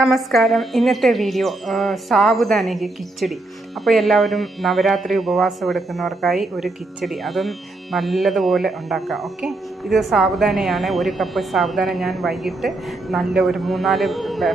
നമസ്കാരം. ഇന്നത്തെ വീഡിയോ സാബുദാനയ്ക്ക് കിച്ചടി. അപ്പോൾ എല്ലാവരും നവരാത്രി ഉപവാസം എടുക്കുന്നവർക്കായി ഒരു കിച്ചടി. അതും നല്ലതുപോലെ ഉണ്ടാക്കാം ഓക്കെ? ഇത് സാബുദാനയാണ് ഒരു കപ്പ് സാബുദാന ഞാൻ വൈകിട്ട് നല്ല ഒരു മൂന്നാൽ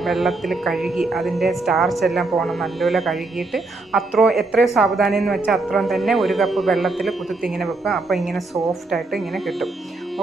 വെള്ളത്തിൽ കഴുകി അതിന്റെ സ്റ്റാർച്ച് എല്ലാം പോകണം നല്ലപോലെ കഴുകിയിട്ട് അത്രയും എത്രയോ സാബുദാനയെന്ന് വെച്ചാൽ അത്രയും തന്നെ ഒരു കപ്പ് വെള്ളത്തിൽ കുത്തിത്തിങ്ങനെ വെക്കുക. അപ്പോൾ ഇങ്ങനെ സോഫ്റ്റായിട്ട് ഇങ്ങനെ കിട്ടും.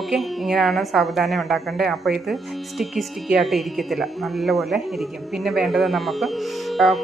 ഓക്കെ ഇങ്ങനെയാണ് സാവധാനം ഉണ്ടാക്കേണ്ടത്. അപ്പോൾ ഇത് സ്റ്റിക്കി സ്റ്റിക്കി ആയിട്ട് ഇരിക്കത്തില്ല. നല്ലപോലെ ഇരിക്കും. പിന്നെ വേണ്ടത് നമുക്ക്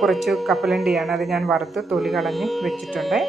കുറച്ച് കപ്പലണ്ടിയാണ് അത് ഞാൻ വറുത്ത് തൊലി കളഞ്ഞ് വെച്ചിട്ടുണ്ട്.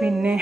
പിന്നെ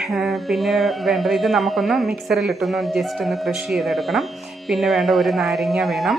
പിന്നെ വേണ്ടത് ഇത് നമുക്കൊന്ന് മിക്സറിലിട്ടൊന്ന് ജസ്റ്റ് ഒന്ന് ക്രഷ് ചെയ്തെടുക്കണം. പിന്നെ വേണ്ട ഒരു നാരങ്ങ വേണം.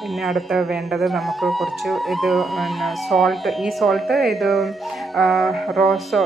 പിന്നെ അടുത്ത വേണ്ടത് നമുക്ക് കുറച്ച് ഇത് സോൾട്ട് ഈ സോൾട്ട് ഇത് റോ സോ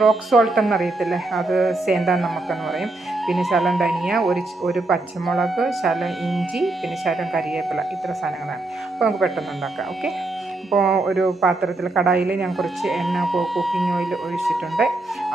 റോക്ക് സോൾട്ട് എന്നറിയത്തില്ലേ? അത് സേന്താൻ നമുക്കെന്ന് പറയും. പിന്നെ ശലം ധനിയ ഒരു ഒരു പച്ചമുളക് ശലം ഇഞ്ചി പിന്നെ ശലം കരിയേപ്പില. ഇത്ര സാധനങ്ങളാണ്. അപ്പോൾ നമുക്ക് പെട്ടെന്ന് ഉണ്ടാക്കാം. ഓക്കെ? അപ്പോൾ ഒരു പാത്രത്തിൽ കടായിൽ ഞാൻ കുറച്ച് എണ്ണ കുക്കിംഗ് ഓയിൽ ഒഴിച്ചിട്ടുണ്ട്.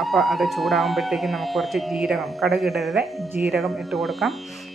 അപ്പോൾ അത് ചൂടാകുമ്പോഴത്തേക്കും നമുക്ക് കുറച്ച് ജീരകം. കടുകിടരുത് ജീരകം ഇട്ട് കൊടുക്കാം.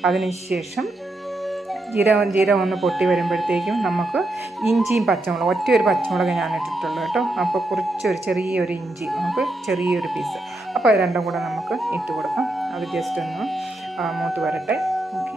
അതിനുശേഷം ജീരകം ജീരകം ഒന്ന് പൊട്ടി വരുമ്പോഴത്തേക്കും നമുക്ക് ഇഞ്ചിയും പച്ചമുളകും ഒറ്റ ഒരു പച്ചമുളക് ഞാൻ ഇട്ടിട്ടുള്ളൂ കേട്ടോ. അപ്പോൾ കുറച്ചൊരു ചെറിയൊരു ഇഞ്ചി നമുക്ക് ചെറിയൊരു പീസ്. അപ്പോൾ അത് രണ്ടും കൂടെ നമുക്ക് ഇട്ട് കൊടുക്കാം. അത് ജസ്റ്റ് ഒന്ന് മൂത്ത് വരട്ടെ. ഓക്കെ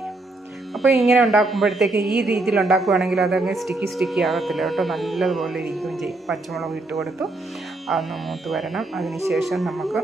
അപ്പോൾ ഇങ്ങനെ ഉണ്ടാക്കുമ്പോഴത്തേക്ക് ഈ രീതിയിൽ ഉണ്ടാക്കുകയാണെങ്കിൽ അതങ്ങ് സ്റ്റിക്കി സ്റ്റിക്കി ആകത്തില്ല കേട്ടോ. നല്ലതുപോലെ ഇരിക്കുകയും ചെയ്യും. പച്ചമുളക് ഇട്ട് കൊടുത്തു. അതൊന്ന് മൂത്ത് വരണം. അതിനുശേഷം നമുക്ക്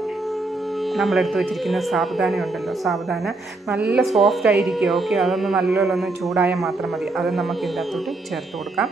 നമ്മളെടുത്ത് വെച്ചിരിക്കുന്ന സാവധാന ഉണ്ടല്ലോ. സാവധാന നല്ല സോഫ്റ്റ് ആയിരിക്കും ഓക്കെ അതൊന്ന് നല്ലോണം ചൂടായാൽ മാത്രം മതി. അത് നമുക്ക് ഇതിന്റെ അകത്തോട്ട് ചേർത്ത് കൊടുക്കാം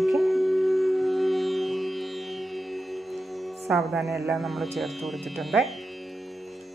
ഓക്കെ സാവധാനം എല്ലാം നമ്മൾ ചേർത്ത് കൊടുത്തിട്ടുണ്ട്.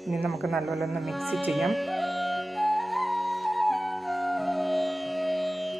ഇനി നമുക്ക് നല്ലപോലെ ഒന്ന് മിക്സ് ചെയ്യാം.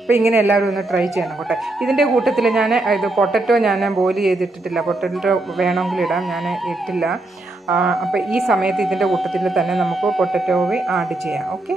അപ്പോൾ ഇങ്ങനെ എല്ലാവരും ഒന്ന് ട്രൈ ചെയ്യണം കേട്ടോ. ഇതിന്റെ കൂട്ടത്തിൽ ഞാൻ ഇത് പൊട്ടറ്റോ ഞാൻ ബോയിൽ ചെയ്തിട്ടിട്ടില്ല. പൊട്ടറ്റോ വേണമെങ്കിൽ ഇടാം ഞാൻ ഇട്ടില്ല. അപ്പോൾ ഈ സമയത്ത് ഇതിന്റെ കൂട്ടത്തിൽ തന്നെ നമുക്ക് പൊട്ടറ്റോവി ആഡ് ചെയ്യാം ഓക്കെ?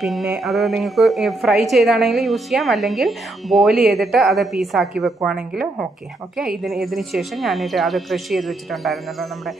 പിന്നെ അത് നിങ്ങൾക്ക് ഫ്രൈ ചെയ്താണെങ്കിൽ യൂസ് ചെയ്യാം അല്ലെങ്കിൽ ബോയിൽ ചെയ്തിട്ട് അത് പീസാക്കി വെക്കുവാണെങ്കിൽ ഓക്കെ ഓക്കെ? ഇതിന് ഇതിന് ശേഷം ഞാൻ അത് ക്രഷ് ചെയ്ത് വെച്ചിട്ടുണ്ടായിരുന്നല്ലോ നമ്മുടെ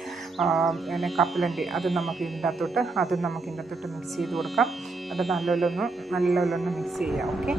പിന്നെ കപ്പലണ്ടി അത് നമുക്ക് ഇതിന്റെ അകത്തോട്ട് അത് നമുക്ക് ഇതിന്റെ അകത്തോട്ട് മിക്സ് ചെയ്ത് കൊടുക്കാം. അത് നല്ലപോലെ ഒന്ന് മിക്സ് ചെയ്യാം ഓക്കെ?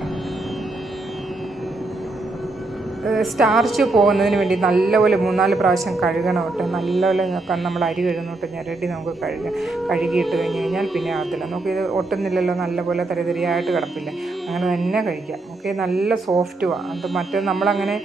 സ്റ്റാർച്ച് പോകുന്നതിന് വേണ്ടി നല്ലപോലെ മൂന്നാൽ പ്രാവശ്യം കഴുകണം കേട്ടോ നല്ലപോലെ നമ്മൾ അരി കഴുകുന്നോട്ട് ഞെരടി നമുക്ക് കഴുക കഴുകിയിട്ട് കഴിഞ്ഞ് കഴിഞ്ഞാൽ പിന്നെ ആകത്തില്ല നമുക്ക് ഇത് ഒട്ടുന്നില്ലല്ലോ നല്ലപോലെ തരിതരിയായിട്ട് കിടപ്പില്ല. അങ്ങനെ തന്നെ കഴിക്കാം ഓക്കെ നല്ല സോഫ്റ്റുമാണ് അത് മറ്റേ നമ്മളങ്ങനെ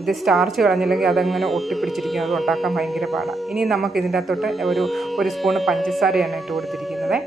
ഇത് സ്റ്റാർച്ച് കളഞ്ഞില്ലെങ്കിൽ അതങ്ങനെ ഒട്ടിപ്പിടിച്ചിരിക്കും. അത് ഉണ്ടാക്കാൻ ഭയങ്കര പാടാണ് ഇനി നമുക്ക് ഇതിന്റെ അകത്തോട്ട് ഒരു ഒരു സ്പൂണ് പഞ്ചസാരയാണ് ഇട്ട് കൊടുത്തിരിക്കുന്നത്.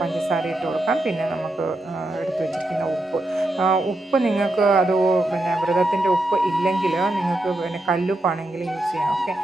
പഞ്ചസാര ഇട്ട് കൊടുക്കാം. പിന്നെ നമുക്ക് എടുത്തു വെച്ചിരിക്കുന്ന ഉപ്പ്. ഉപ്പ് നിങ്ങൾക്ക് അത് പിന്നെ വ്രതത്തിന്റെ ഉപ്പ് ഇല്ലെങ്കിൽ നിങ്ങൾക്ക് പിന്നെ കല്ലുപ്പാണെങ്കിൽ യൂസ് ചെയ്യാം. ഓക്കെ?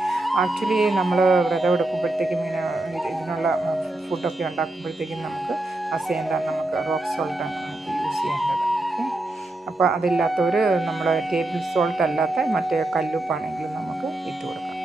ആക്ച്വലി നമ്മൾ വ്രതം എടുക്കുമ്പോഴത്തേക്കും ഇങ്ങനെ ഇത് ഇതിനുള്ള ഫുഡൊക്കെ ഉണ്ടാക്കുമ്പോഴത്തേക്കും നമുക്ക് അസേന്ത നമുക്ക് റോക്ക് സോൾട്ടാണ് നമുക്ക് യൂസ് ചെയ്യേണ്ടത്. ഓക്കെ? അപ്പോൾ അതില്ലാത്തവർ നമ്മൾ ടേബിൾ സോൾട്ട് അല്ലാത്ത മറ്റേ കല്ലുപ്പാണെങ്കിലും നമുക്ക് ഇട്ട് കൊടുക്കാം.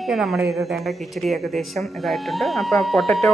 ഓക്കെ നമ്മുടെ ഇത് വേണ്ട കിച്ചടി ഏകദേശം ഇതായിട്ടുണ്ട്. അപ്പോൾ പൊട്ടറ്റോ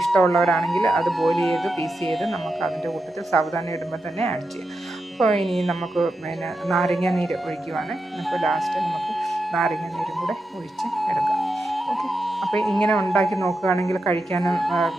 ഇഷ്ടമുള്ളവരാണെങ്കിൽ അത് ബോയിൽ ചെയ്ത് പീസ് ചെയ്ത് നമുക്ക് അതിന്റെ കൂട്ടത്തിൽ സാവധാനം ഇടുമ്പോൾ തന്നെ ആഡ് ചെയ്യാം. അപ്പോൾ ഇനി നമുക്ക് പിന്നെ നാരങ്ങ നീര് ഒഴിക്കുവാണ്. അപ്പോൾ ലാസ്റ്റ് നമുക്ക് നാരങ്ങ നീരും കൂടെ ഒഴിച്ച് എടുക്കാം. ഓക്കെ അപ്പോൾ ഇങ്ങനെ ഉണ്ടാക്കി നോക്കുകയാണെങ്കിൽ കഴിക്കാനും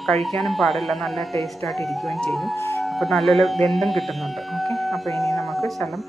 കഴിക്കാനും പാടില്ല. നല്ല ടേസ്റ്റായിട്ട് ഇരിക്കുകയും ചെയ്യും. അപ്പോൾ നല്ലൊരു ബന്ധം കിട്ടുന്നുണ്ട്. ഓക്കെ? അപ്പോൾ ഇനി നമുക്ക് ശലം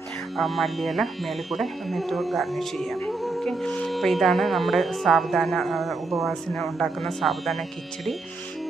മല്ലിയില മേളിൽ കൂടെ എന്നിട്ട് ഗാർണിഷ് ചെയ്യാം. ഓക്കെ? അപ്പോൾ ഇതാണ് നമ്മുടെ സാവധാന ഉപവാസിന് ഉണ്ടാക്കുന്ന സാവധാന കിച്ചടി.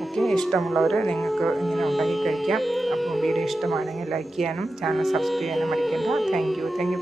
ഓക്കെ? ഇഷ്ടമുള്ളവർ നിങ്ങൾക്ക് ഇങ്ങനെ ഉണ്ടാക്കി കഴിക്കാം. അപ്പോൾ വീഡിയോ ഇഷ്ടമാണെങ്കിൽ ലൈക്ക് ചെയ്യാനും ചാനൽ സബ്സ്ക്രൈബ് ചെയ്യാനും മടിക്കേണ്ട. Thank you thank you